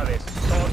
unidades. Todo